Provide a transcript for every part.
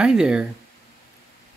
Hi there.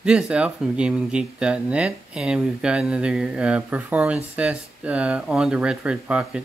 This is Al from GamingGeek.net, and we've got another uh, performance test uh, on the Retroid Pocket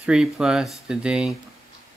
3 Plus today.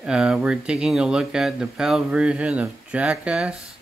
Uh, we're taking a look at the PAL version of Jackass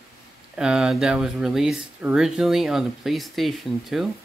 uh, that was released originally on the PlayStation 2.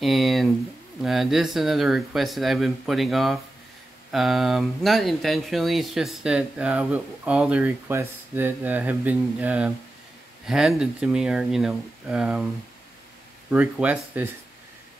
And uh, this is another request that I've been putting off. Um, not intentionally, it's just that uh, all the requests that have been handed to me or you know um, requested.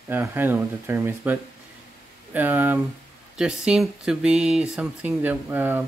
Uh, I don't know what the term is, but um, there seemed to be something that uh,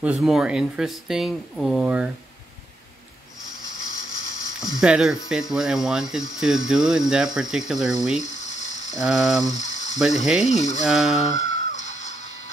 was more interesting or better fit what I wanted to do in that particular week. Um, but hey, uh,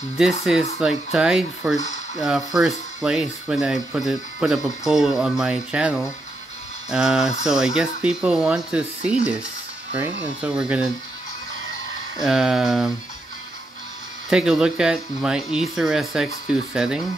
this is like tied for uh, first place when I put it put up a poll on my channel. Uh, so I guess people want to see this, right? And so we're gonna uh, take a look at my AetherSX2 settings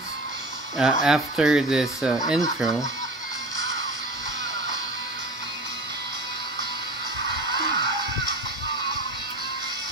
uh, after this uh, intro.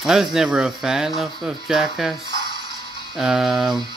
I was never a fan of, of Jackass. Um,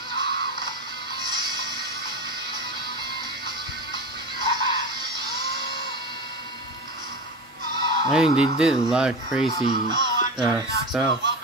I mean, they did a lot of crazy uh, stuff.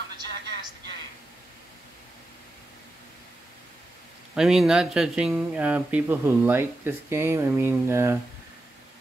I mean, not judging uh, people who like this game. I mean, uh,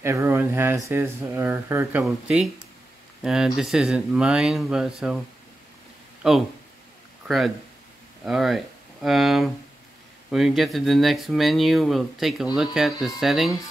everyone has his or her cup of tea. And this isn't mine, but so. Oh, crud. Alright. Um, when we get to the next menu, we'll take a look at the settings.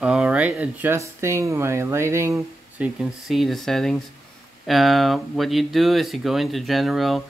Alright, adjusting my lighting so you can see the settings. Uh, what you do is you go into general,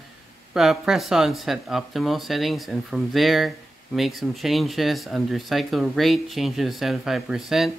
uh, press on set optimal settings and from there make some changes. Under cycle rate, change it to 75%.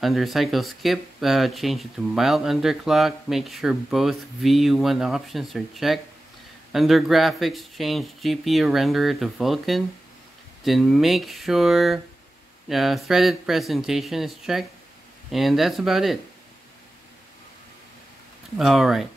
Under cycle skip, uh, change it to mild underclock. Make sure both VU1 options are checked. Under graphics, change GPU renderer to Vulkan. Then make sure uh, threaded presentation is checked. And that's about it. Alright.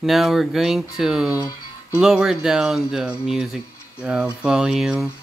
Now we're going to lower down the music uh, volume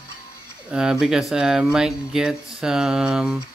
uh, because I might get some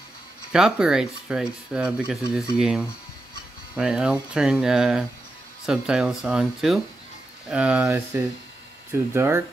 copyright strikes uh, because of this game. Right, I'll turn uh, subtitles on too. Uh, is it too dark?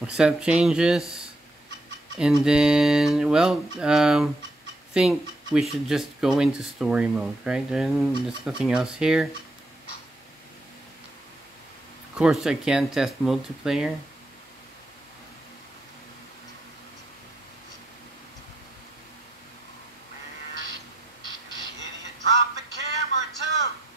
Accept changes. And then, well, um, think we should just go into story mode, right? Then there's nothing else here. Of course, I can't test multiplayer.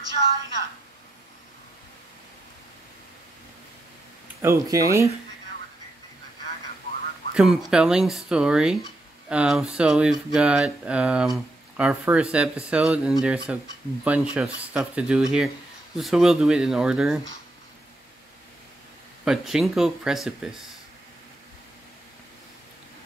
Vagina! Okay compelling story. Um, so we've got um, our first episode, and there's a bunch of stuff to do here. So we'll do it in order. Pachinko Precipice.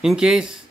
In case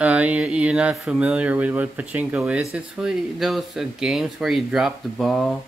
uh, you, are not familiar with what Pachinko is, it's those uh, games where you drop the ball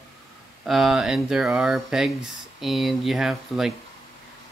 uh, and there are pegs and you have to like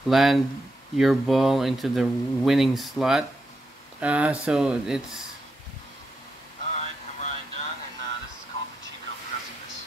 land your ball into the winning slot. Uh, so it's. Alright, I'm Ryan Dunn, and uh, this is called Pachinko Precipice.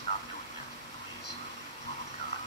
Stop doing that, please. Oh, God.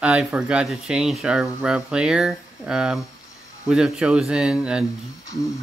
I forgot to change our player. Um, would have chosen uh,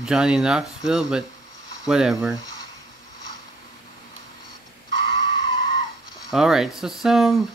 Johnny Knoxville, but whatever. Alright, so some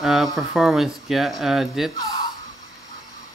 uh, performance uh, dips.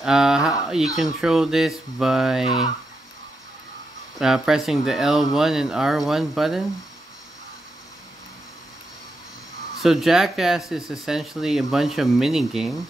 Uh, you control this by uh, pressing the L1 and R1 button. So Jackass is essentially a bunch of mini games.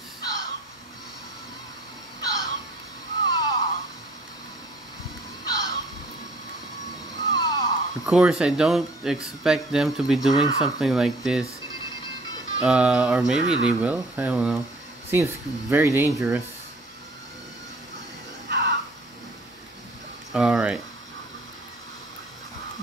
Of course, I don't expect them to be doing something like this. Uh, or maybe they will. I don't know. Seems very dangerous. Alright.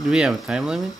Do we have a time limit?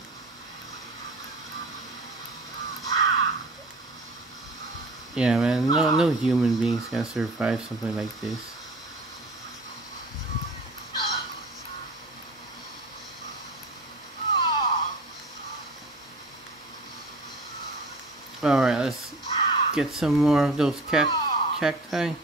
Yeah, man. No, no human beings can survive something like this. Alright, let's get some more of those cac cacti.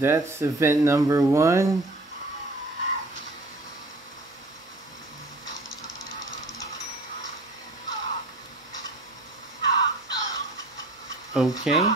That's event number one. Okay,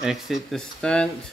exit the stunt.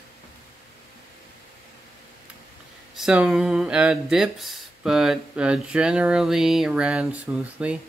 Some uh, dips, but uh, generally ran smoothly.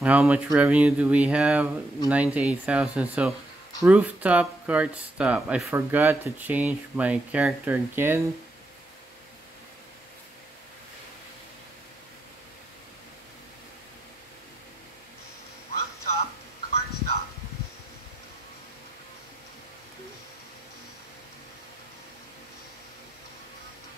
How much revenue do we have? 98,000. So, rooftop cart stop. I forgot to change my character again. Rooftop, cart stop.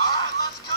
All right, let's go.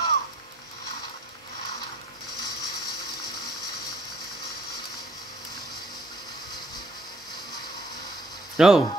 Oh,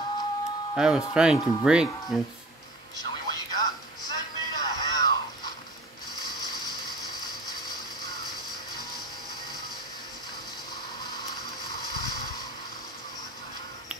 I was trying to break this. Show me what you got. Send me to hell.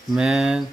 Man,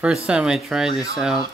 first time I tried this out,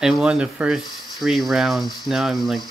I won the first three rounds. Now I'm like,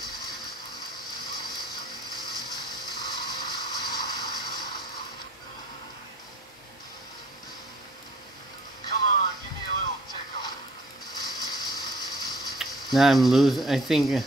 now I'm losing. I think uh,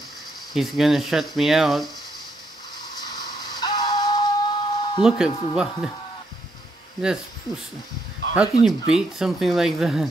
he's gonna shut me out. Look at what. That's how can you beat something like that?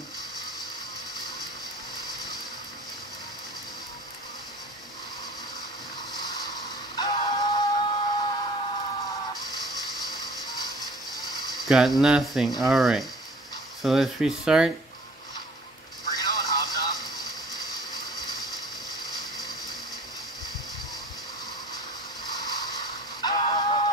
Got nothing. All right. So let's restart. Bring it on, Hobnob.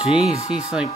Jeez, he's like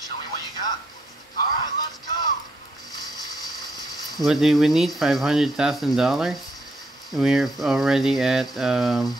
Show me what you got. All right, let's go. What do we need? Five hundred thousand dollars. We're already at um,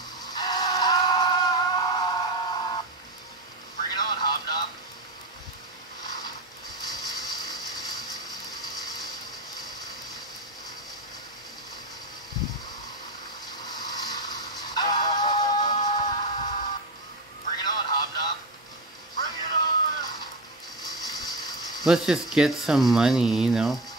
let's just get some money, you know.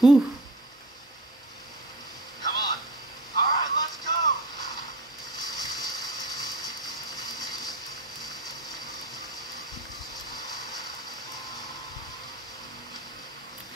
Whew. Come on. All right, let's go.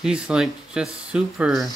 He's like just super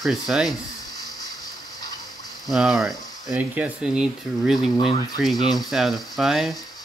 precise. Alright. I guess we need to really win three games out of five.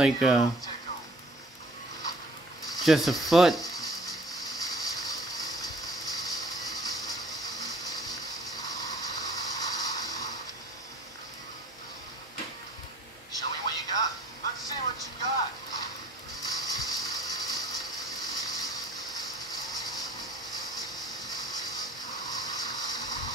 Like uh, just a foot.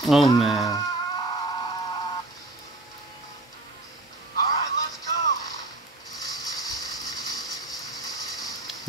Oh me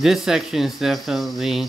This section is definitely.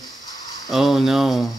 Oh no.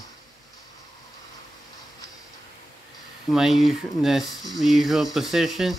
My usual, this usual position.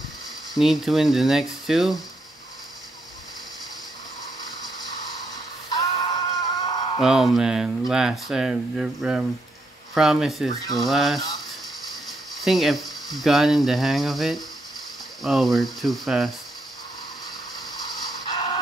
Need to win the next two. Oh man, last. Uh, um, promise is the last. I think I've gotten the hang of it. Oh, we're too fast.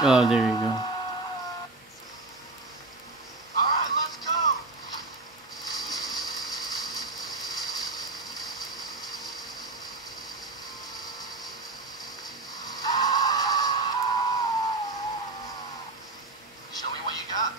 Oh, there you go. All right, let's go. Show me what you got.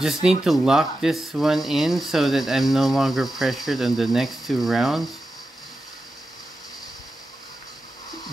Just need to lock this one in so that I'm no longer pressured on the next two rounds.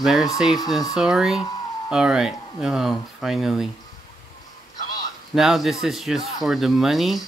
Better safe than sorry. Alright. Oh, finally. Now this is just for the money.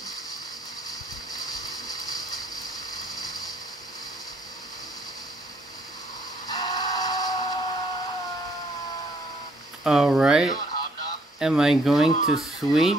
Alright. Am I going to sweep?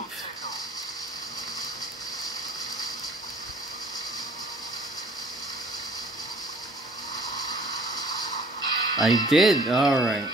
I did. Alright.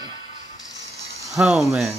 Oh man.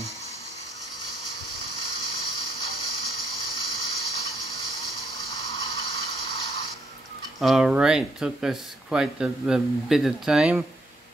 Alright, took us quite a, a bit of time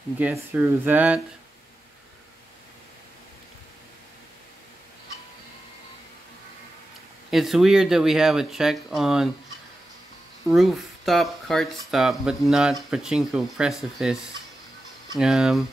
to get through that. It's weird that we have a check on rooftop cart stop, but not pachinko precipice. Um,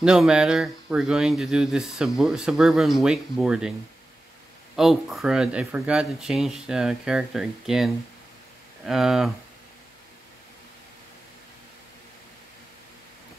no matter, we're going to do this sub- suburban wakeboarding. Oh crud! I forgot to change the character again. Uh,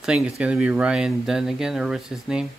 think it's gonna be Ryan Dunn again, or what's his name?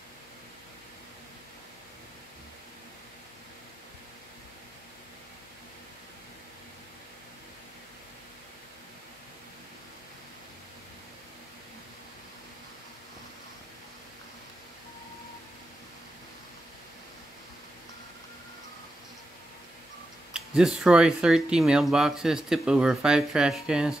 Destroy 30 mailboxes, tip over 5 trash cans,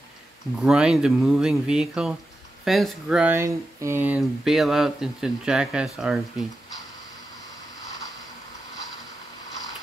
grind the moving vehicle, fence grind, and bail out into Jackass RV.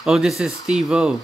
Oh, this is Steve-O.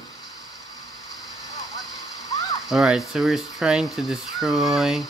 Alright, so we're trying to destroy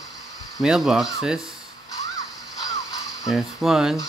mailboxes. There's one.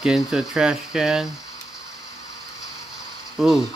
Get into a trash can. Ooh.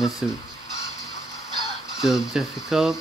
This is still difficult.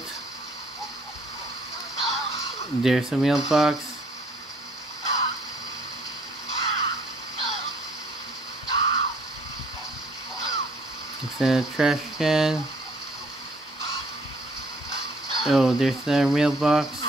There's a mailbox. It's in a trash can. Oh, there's another mailbox.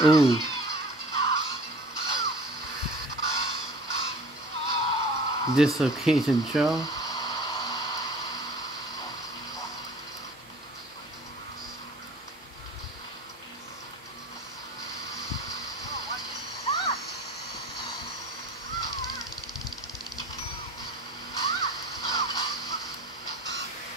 Ooh. Dislocated jaw.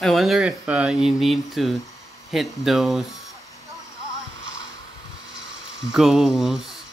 I wonder if uh, you need to hit those goals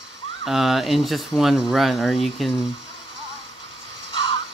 uh, in just one run, or you can.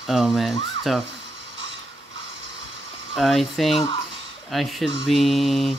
Oh man, it's tough. I think I should be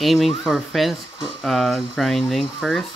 aiming for fence uh, grinding first.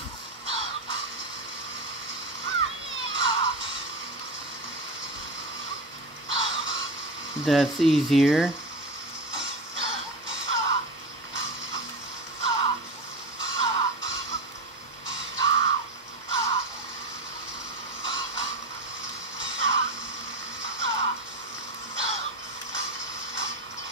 That's easier.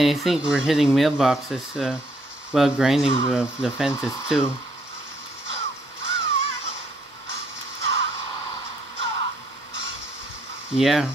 And I think we're hitting mailboxes uh, while grinding the, the fences too. Yeah.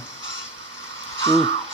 Ooh.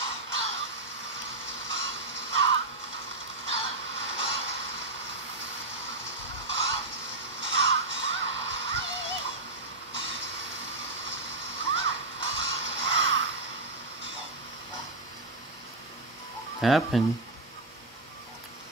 Happened.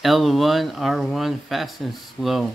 L1, R1, fast and slow.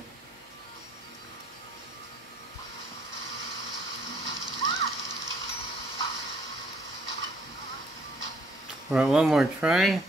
Alright, one more try.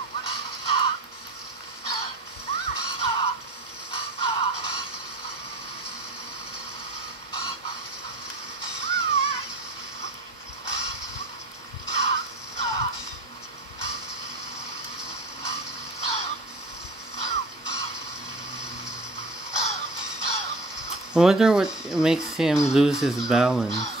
I wonder what makes him lose his balance.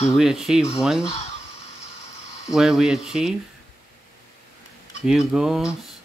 Did we achieve one? where we achieve? View goals.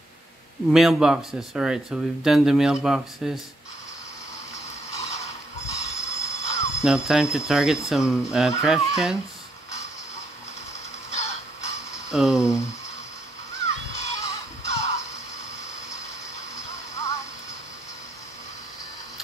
Mailboxes. Alright, so we've done the mailboxes. Now time to target some uh, trash cans. Oh.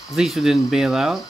At least we didn't bail out.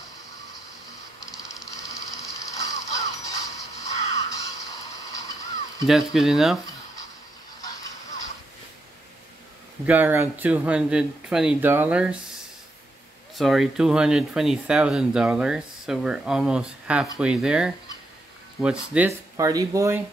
That's good enough. Got around $220. Sorry, $220,000. So we're almost halfway there. What's this? Party Boy?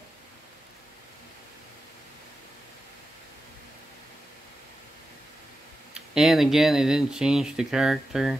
And again, it didn't change the character.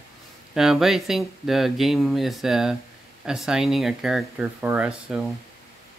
Uh, but I think the game is uh, assigning a character for us, so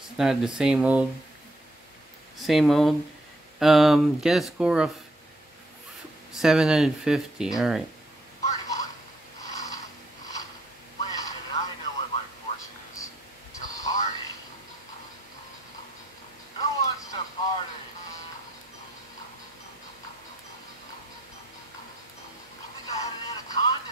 it's not the same old, same old. Um, get a score of 750. All right.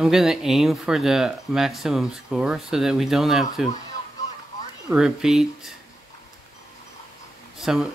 I'm gonna aim for the maximum score so that we don't have to repeat some.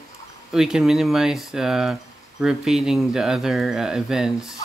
We can minimize uh, repeating the other uh, events.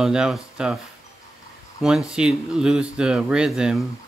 Oh, that was tough. Once you lose the rhythm,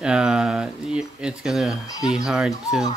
uh, it's gonna be hard to.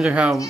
Wonder how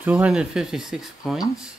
256 points?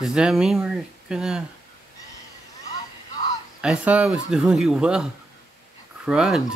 Does that mean we're gonna... I thought I was doing well. Crud.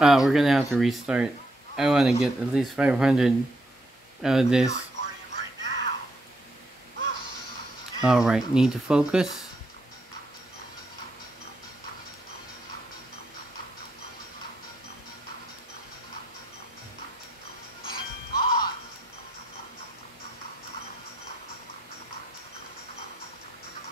Ah, we're gonna have to restart. I want to get at least 500 out of this. Partying right now. Alright, need to focus.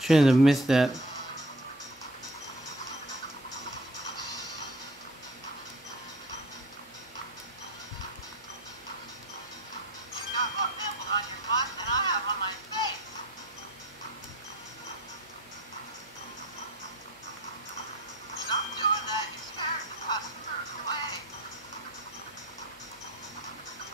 Shouldn't have missed that.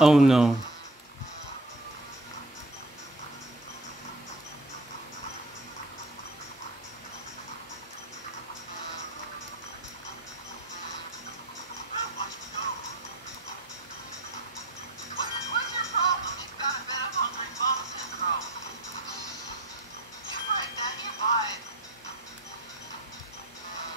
Oh no.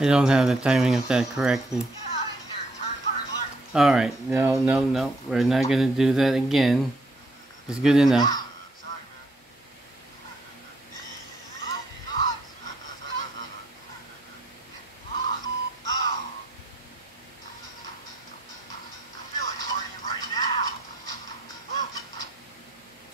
I don't have the timing of that correctly. Alright, no, no, no. We're not gonna do that again. It's good enough.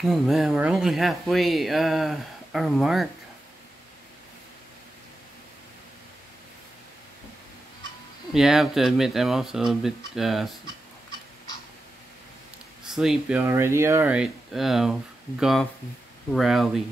Oh man, we're only halfway, uh, our mark. Yeah, I have to admit I'm also a bit, uh, sleepy already. Alright, uh, golf rally.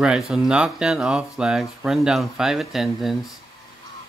Right, so knock down all flags, run down 5 attendants,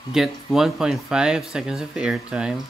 get 1.5 seconds of airtime.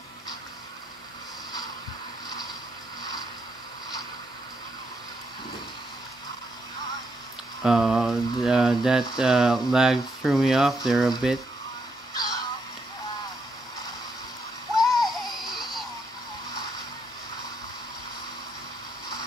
Uh, uh, that uh, lag threw me off there a bit.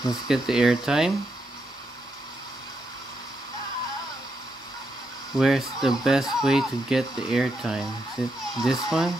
Let's get the airtime. Where's the best way to get the airtime? Is it this one?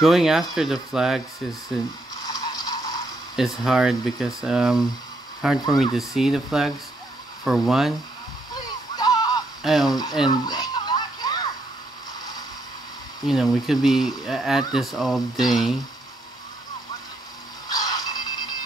Going after the flags is is hard because um hard for me to see the flags for one. I don't and you know we could be at this all day.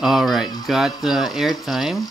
All right, got the airtime.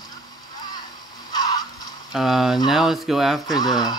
Uh, now let's go after the.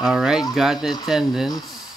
All right, got the attendance.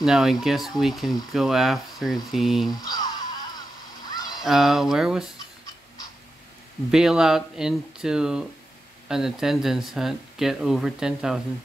Now I guess we can go after the. Uh, where was? bail out into an attendance hunt, get over 10,000.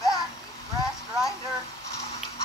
Back, you grass grinder.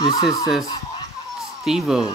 This is just Steve-O.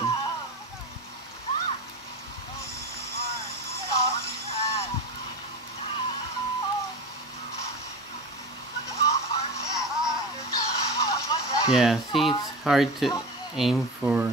Yeah, see, it's hard to aim for.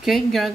Okay, got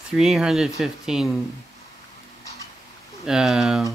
315 uh,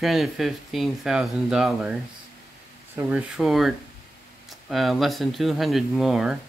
$315,000. So we're short uh, less than 200 more.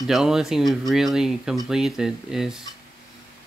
The only thing we've really completed is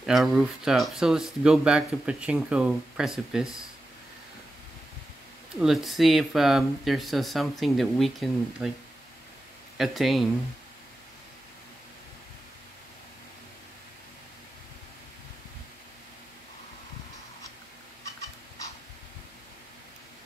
our rooftop. So let's go back to Pachinko Precipice. Let's see if um, there's uh, something that we can like attain.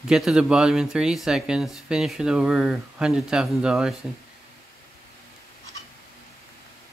Get to the bottom in 30 seconds, finish it over $100,000.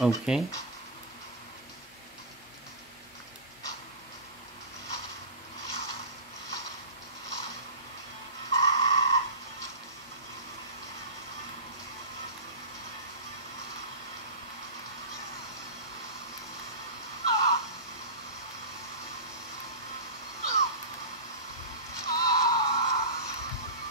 Okay.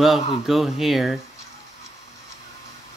Well, if we go here,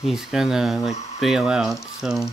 he's gonna like bail out, so.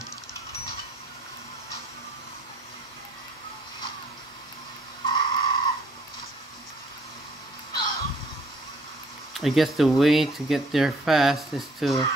I guess the way to get there fast is to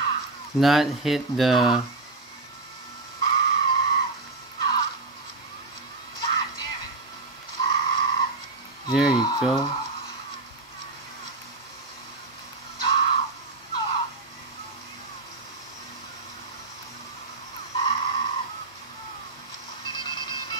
not hit the There you go.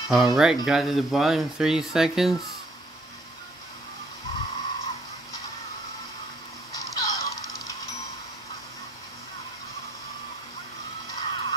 Alright, got to the bottom in 30 seconds.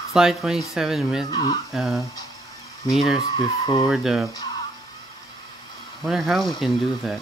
Fly 27 met, uh, meters before the... I wonder how we can do that.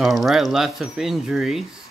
All right, lots of injuries.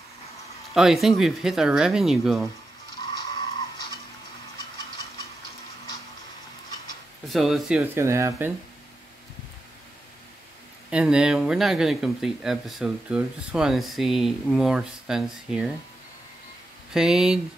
Oh, I think we've hit our revenue goal. So let's see what's going to happen. And then we're not going to complete episode 2. I just want to see more stunts here. Paid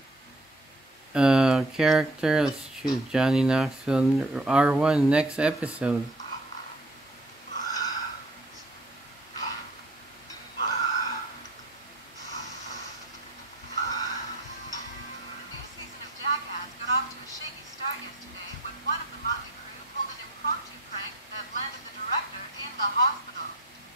uh, character. Let's choose Johnny Knoxville. R1 next episode. Start yesterday when one of the Motley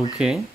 Okay.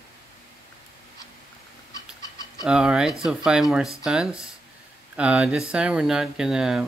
Alright, so five more stunts. Uh, this time we're not gonna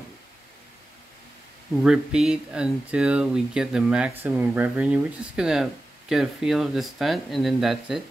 repeat until we get the maximum revenue. We're just gonna get a feel of the stunt, and then that's it.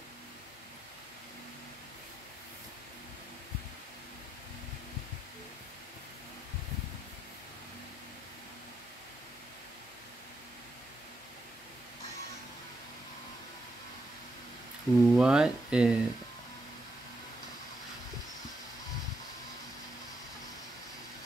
What is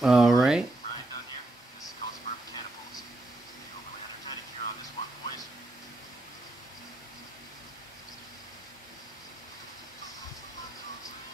all right? Ryan Dunn here. This is Coach Burke Mechanicals. Overly energetic here on this one, boys.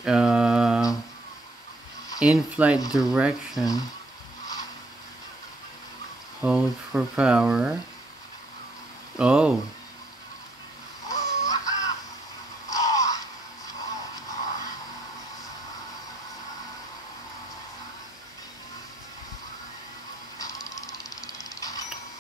Uh, in-flight direction. Hold for power. Oh.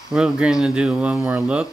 We're going to do one more look.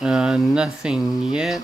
Uh, nothing yet.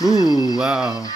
Ooh, wow.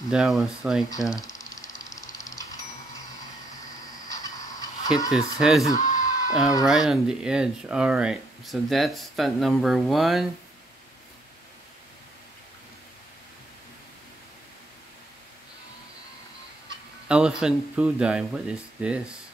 That was like uh, hit his head uh, right on the edge. All right, so that's stunt number one. Elephant poo dive. What is this?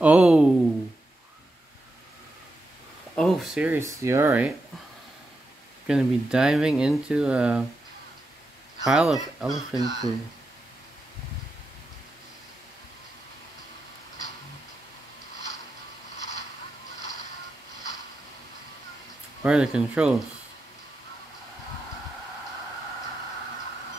Oh. Oh, seriously, alright. Gonna be diving into a pile of elephant poo. Where are the controls?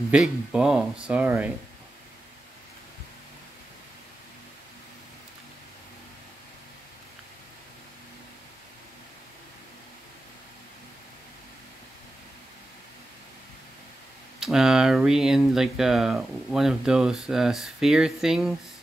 Big balls, alright. Uh, are we in like uh, one of those uh, sphere things?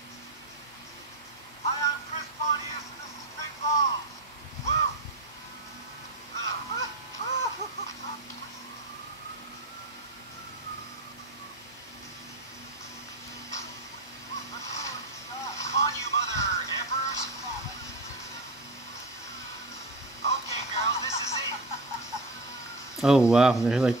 Wow, they're like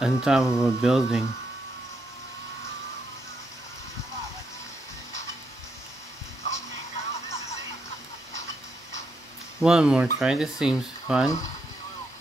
on top of a building. One more try. This seems fun.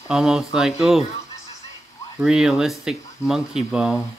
Almost like oh, realistic monkey ball.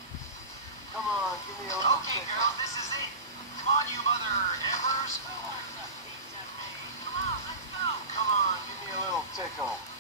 Come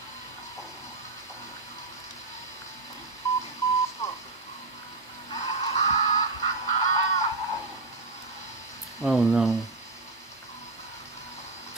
Oh no.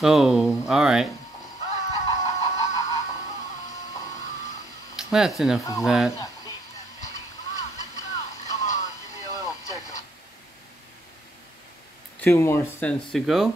Oh, alright. That's enough of that. Two more cents to go.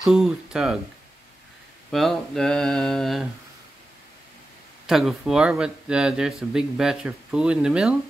Poo tug. Well, the tug of war, but uh, there's a big batch of poo in the middle.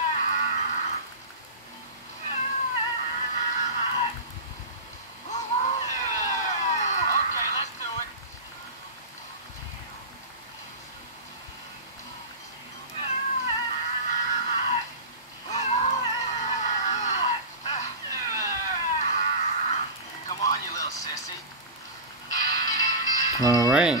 All right.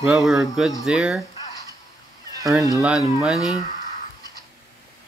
Well, we were good there. Earned a lot of money.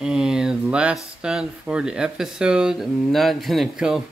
And last stunt for the episode. I'm not gonna go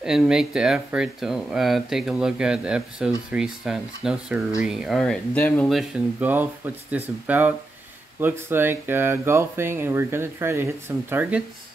and make the effort to uh, take a look at episode 3 stunts. No siree. Alright, Demolition Golf. What's this about? Looks like uh, golfing, and we're gonna try to hit some targets.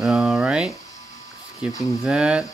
Alright. Skipping that.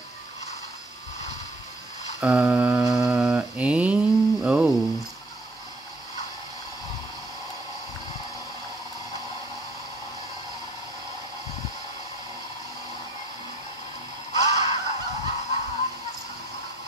Uh, aim. Oh.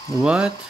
What?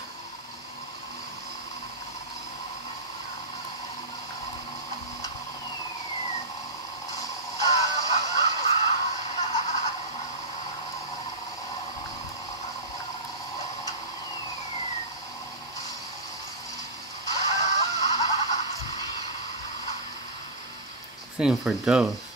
Same for those.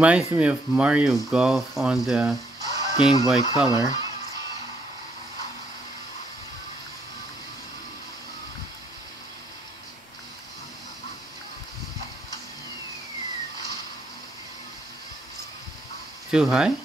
Reminds me of Mario Golf on the Game Boy Color. Too high?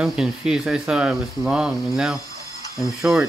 I'm confused. I thought I was long and now I'm short.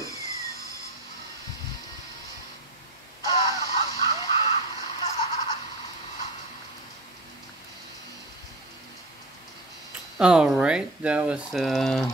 Alright, that was uh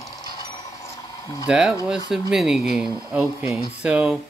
that was a mini game. Okay, so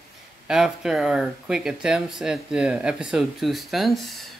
after our quick attempts at the episode 2 stunts,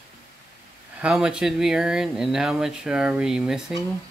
how much did we earn and how much are we missing?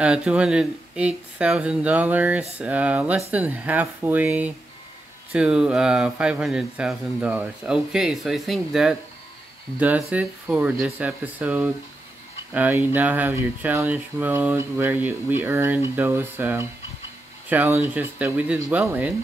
Uh, $208,000, uh, less than halfway to uh, $500,000. Okay, so I think that does it for this episode. Uh, you now have your challenge mode where you we earned those uh, challenges that we did well in.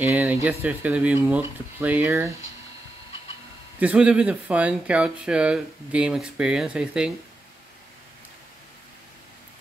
And I guess there's going to be multiplayer. This would have been a fun couch uh, game experience, I think.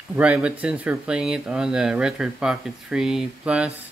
Right, but since we're playing it on the Retroid Pocket 3 Plus,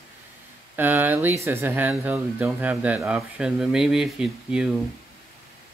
uh, at least as a handheld, we don't have that option. But maybe if you you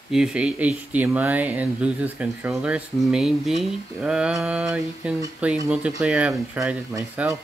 use HDMI and Bluetooth controllers, maybe uh, you can play multiplayer. I haven't tried it myself.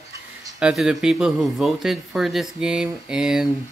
Uh, to the people who voted for this game and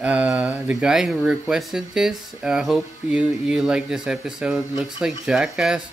uh, the guy who requested this, I hope you you like this episode. Looks like Jackass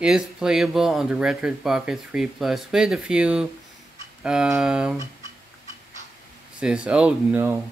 is playable on the Retroid Pocket 3 Plus with a few um says oh no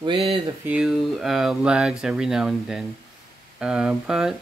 with a few uh, lags every now and then uh, but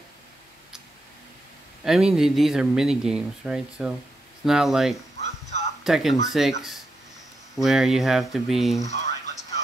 I mean th- these are mini games right so it's not like. Tekken 6 where you have to be All right, let's go.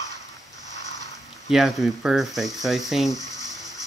you have to be perfect. So I think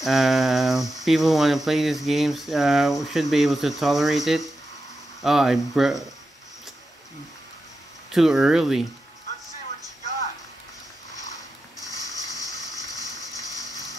uh, people who want to play these games uh, should be able to tolerate it. Oh, I bro. Too early. Let's see what you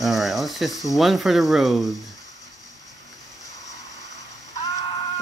got. Alright, let's just one for the road.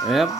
Yep.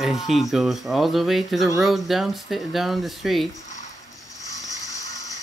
And he goes all the way to the road down, down the street.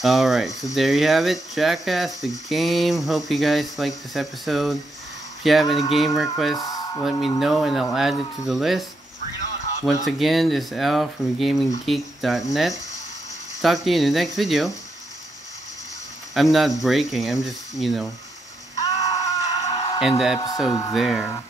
Alright, so there you have it. Jackass, the game. Hope you guys like this episode. If you have any game requests, let me know and I'll add it to the list. Once again, this is Al from GamingGeek.net. Talk to you in the next video. I'm not breaking, I'm just, you know, end the episode there.